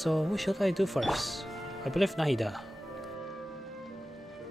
so who should I do first? I believe Nahida.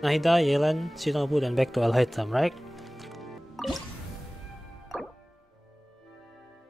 Nahida, Yelan, Shinobu, then back to Alhaitham, right?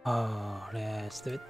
Oh, let's do it.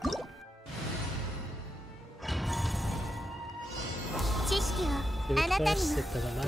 知識を Do it あなたに first, も set the mana.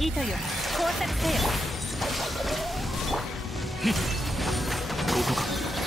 糸よ工作せよ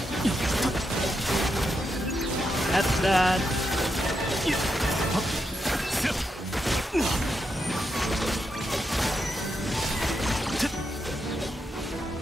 ここか That's that.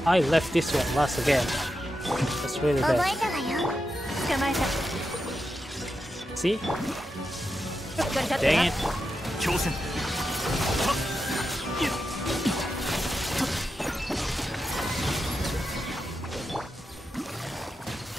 I left this one last again. That's really bad. See? Dang it.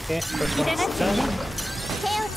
Okay, first one's done.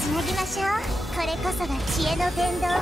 つなぎましょうこれこそが知恵の伝道。よ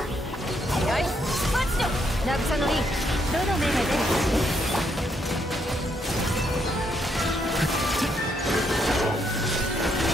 いマッチョ渚のリンどの目が出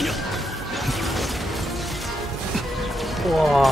るうわ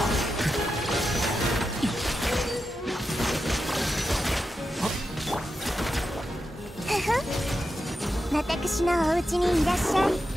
私のお家にいらっしゃい。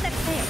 工作せよ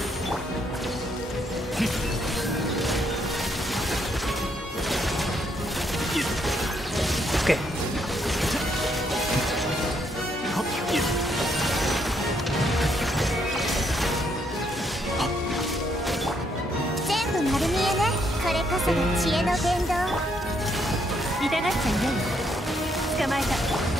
Okay.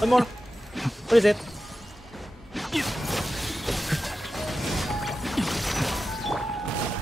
One more. What is it?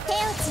手をつ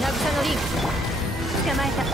のリン捕まえた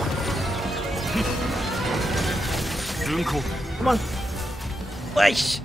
運行 come on. Weish.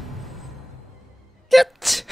Get.